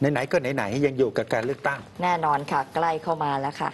ไหนๆก็ไหนๆยังอยู่กับการเลือกตั้ง แน่นอนค่ะ ใกล้เข้ามาแล้วค่ะ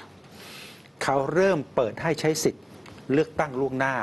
เขาเริ่มเปิดให้ใช้สิทธิ์เลือกตั้งล่วงหน้า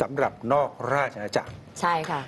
สำหรับนอกราชอาณาจักร ใช่ค่ะ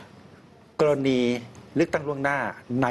กรณีเลือกตั้งล่วงหน้าใน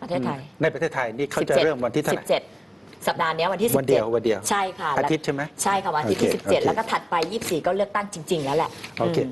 ประเทศไทย ในประเทศไทยนี่เขาจะ17เริ่มวันที่เท่าไหร่17 สัปดาห์เนี้ยวันที่17วันเดียววันเดียวใช่ค่ะอาทิตย์ใช่ไหมใช่ค่ะวันอาทิตย์ที่โอเคโอเค17 แล้วก็ถัดไป 24 ก็เลือกตั้งจริง ๆ แล้วแหละโอเคม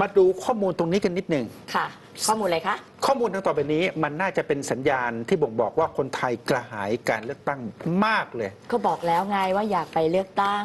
มาดูข้อมูลตรงนี้กันนิดหนึ่งค่ะ ข้อมูลอะไรคะ ข้อมูลทั้งต่อไปนี้มันน่าจะเป็นสัญญาณที่บ่งบอกว่าคนไทยกระหายการเลือกตั้งมากเลย ก็บอกแล้วไงว่าอยากไปเลือกตั้ง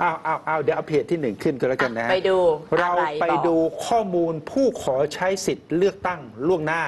เอาเอาเอาเดี๋ยวเอาเพจที่หนึ่งขึ้นก็แล้วกันนะ ไปดูเราอะไรไปบอกดูข้อมูลผู้ขอใช้สิทธิ์เลือกตั้งล่วงหน้า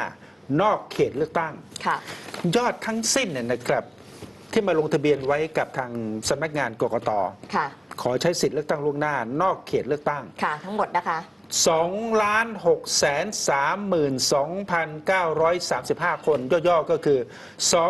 นอกเขตเลือกตั้งค่ะยอดทั้งสิ้นเนี่ยนะครับ ที่มาลงทะเบียนไว้กับทางสำนักงานกกตค่ะ ขอใช้สิทธิ์เลือกตั้งล่วงหน้านอกเขตเลือกตั้ง ค่ะ ทั้งหมดนะคะ 2ล้าน6แสน32,935 คน ย่อๆ ก็คือ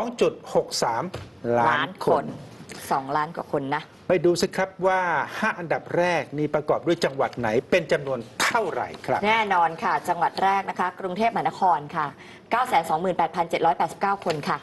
2.63 ล้าล้านนคคน น 2 ล้านกว่าคนนะ ไปดูสิครับว่า 5 อันดับแรกนี่ประกอบด้วยจังหวัดไหนเป็นจำนวนเท่าไหร่ครับ แน่นอนค่ะ จังหวัดแรกนะคะ กรุงเทพมหานครค่ะ 928,789 คนค่ะ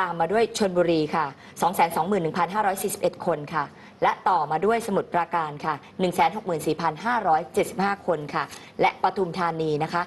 ตามมาด้วยชนบุรีค่ะ 221,541 คนค่ะ และต่อมาด้วยสมุทรปราการค่ะ 164,575 คนค่ะ และปทุมธานีนะคะ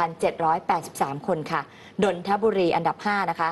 134,783 คนค่ะนนทบุรีอันดับ 5 นะคะ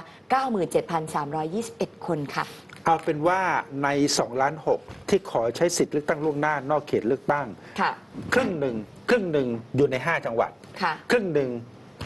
97,321 คนค่ะ เอาเป็นว่าใน2ล้าน6ที่ขอใช้สิทธิ์เลือกตั้งล่วงหน้านอกเขตเลือกตั้ง ค่ะ ครึ่งหนึ่งครึ่งหนึ่งอยู่ใน 5 จังหวัด ค่ะ ครึ่งหนึ่ง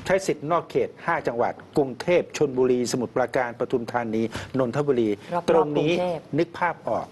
ใช้สิทธิ์นอกเขต 5 จังหวัด กรุงเทพชนบุรี สมุทรปราการปทุมธานี นนทบุรี รอบๆตรงนี้กรุงเทพ นึกภาพออก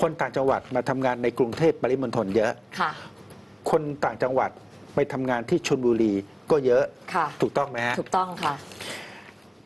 คนต่างจังหวัดมาทำงานในกรุงเทพปริมณฑลเยอะ ค่ะ คนต่างจังหวัดไปทำงานที่ชนบุรีก็เยอะค่ะ ถูกต้องไหมฮะ ถูกต้องค่ะ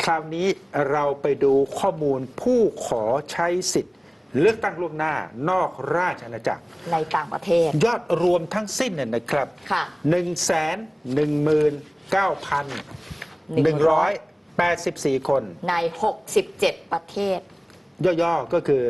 คราวนี้เราไปดูข้อมูลผู้ขอใช้สิทธิ์ เลือกตั้งล่วงหน้านอกราชอาณาจักร ในต่างประเทศ ยอดรวมทั้งสิ้นเนี่ยนะครับ ค่ะ 1 1 9 184 คน ใน 67 ประเทศ ย่อๆ ก็คือ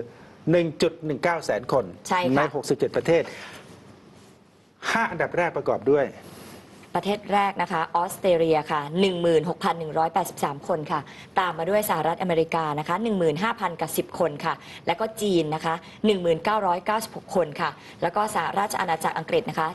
1.19 แสนคนใช่ค่ะใน 67 ประเทศ 5 อันดับแรกประกอบด้วย ประเทศแรกนะคะออสเตรเลียค่ะ 16,183 คนค่ะ ตามมาด้วยสหรัฐอเมริกานะคะ15,000กับ10 คนค่ะ แล้วก็จีนนะคะ 1,996 คนค่ะ แล้วก็สหราชอาณาจักรอังกฤษนะคะ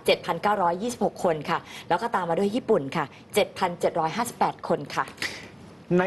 7,926 คนค่ะ แล้วก็ตามมาด้วยญี่ปุ่นค่ะ 7,758 คนค่ะใน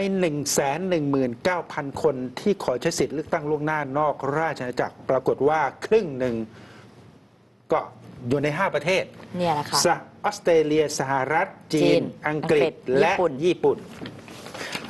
119,000 คนที่ขอใช้สิทธิ์เลือกตั้งล่วงหน้านอกราชอาณาจักรปรากฏว่าครึ่งหนึ่งก็ อยู่ใน 5 ประเทศเนี่ยแหละค่ะสหออสเตรเลียสหรัฐ จีจีนนอังกฤษอังกฤษและญี่ปุ่นญี่ปุ่น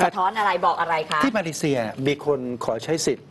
สะท้อนอะไรบอกอะไรคะ ที่มาเลเซียมีคนขอใช้สิทธิ์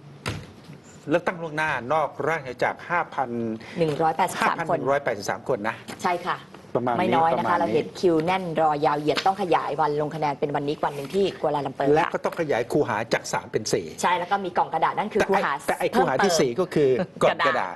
เลือกตั้งล่วงหน้านอกราชอาณาจักร5,000 183 คน 5,183 คนนะ ใช่ค่ะ ประมาณนี้ไม่น้อยนะประมาคะณนี้เราเห็นคิวแน่นรอยาวเหยียดต้องขยายวันลงคะแนนเป็นวันนี้วันหนึ่งที่กัวลาลัมเปอร์และค่ะก็ต้องขยายคูหาจาก 3 เป็น 4 ใช่แล้วก็มีกล่องกระดาษนั่นคือแต่คูไอ้หาแต่ไอ้คูหาที่เพิ่มเติม4ก็คือกล่องกระดาษ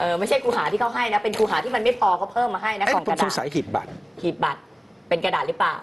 เออไม่ใช่คูหาที่เขาให้นะเป็นคูหาที่มันไม่พอเขาเพิ่มมาให้นะไอ้กล่องผกมระสดางษสัยหีบบัตร หีบบัตรเป็นกระดาษหรือเปล่า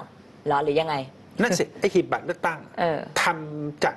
เหรอหรือยังไง นั่นสิ ไอ้หีบบัตรเลือกตั้งเออ ทำจาก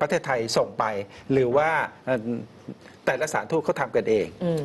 ประเทศไทยส่งไป หรือว่าเอ่อแต่ละสถารทูตเขาทำกันเอง อืม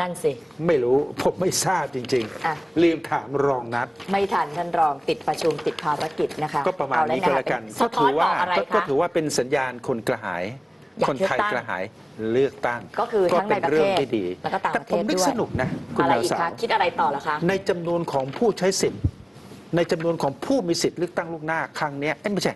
นั่นสิ ไม่รู้ผมไม่ทราบจริง อะ ๆ รีบถามรองนัด ไม่ทันท่านรองติดประชุมติดภารกิจนะคะก็ประมาณเอนี้ก็แล้วกันสะท้ถือนบว่าอกอะไรก็ก็คะ ถือว่าเป็นสัญญาณคนกระหาย อยากคนไทยเลือกตั้งกระหายเลือกตั้งก็คือทั้งในประเทศก็เป็นเรื่องที่ดีแล้วก็ต่างแต่ประเทผมศนึกด้วย สนุกนะ คุณอะไรดาวอีกสาคะ ว คิดอะไรต่อเหรอคะ ในจำนวนของผู้ใช้สิทธิ์ ในจำนวนของผู้มีสิทธิ์เลือกตั้งล่วงหน้าครั้งเนี้ยเอ้ยไม่ใช่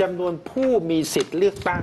จำนวนผู้มีสิทธิ์เลือกตั้ง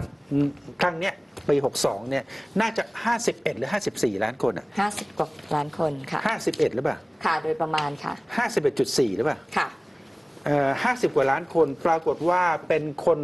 ครั้งเนี้ย ปี 62 เนี่ย น่าจะ 51 หรือ 54 ล้านคนอะ50 กว่าล้านคนค่ะ 51 หรือเปล่า ค่ะ โดยประมาณค่ะ 51.4 หรือเปล่า ค่ะเอ่อ50 กว่าล้านคนปรากฏว่าเป็นคน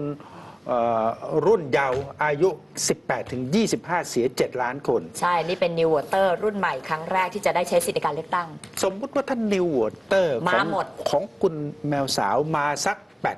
เอ่อรุ่นเยาว์อายุ 18 ถึง 25 เสีย 7 ล้านคน ใช่ นี่เป็นนิววอเตอร์รุ่นใหม่ครั้งแรกที่จะได้ใช้สิทธิในการเลือกตั้ง สมมุติว่าท่านนิววอเตอร์มาของหมด ของคุณแมวสาวมาสัก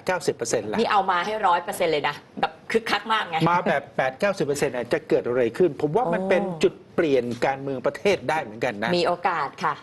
8-90%ละ นี่เอามาให้ร้อยเปอร์เซ็นต์เลยนะ แบบ คึกคักมากไง มาแบบ 8-90%น่ะจะเกิดอะไรขึ้น ผมว่ามันโอ้เป็นจุดเปลี่ยนการเมืองประเทศได้เหมือนกันนะ มีโอกาสค่ะ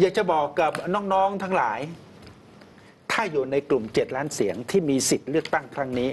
อยากจะบอกกับน้องๆทั้งหลาย ถ้าอยู่ในกลุ่ม 7 ล้านเสียงที่มีสิทธิ์เลือกตั้งครั้งนี้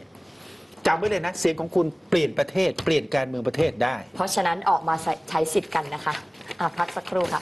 จำไว้เลยนะ เสียงของคุณเปลี่ยนประเทศ เปลี่ยนการเมืองประเทศได้ เพราะฉะนั้นออกมาใช้สิทธิ์กันนะคะอะพักสักครู่ค่ะ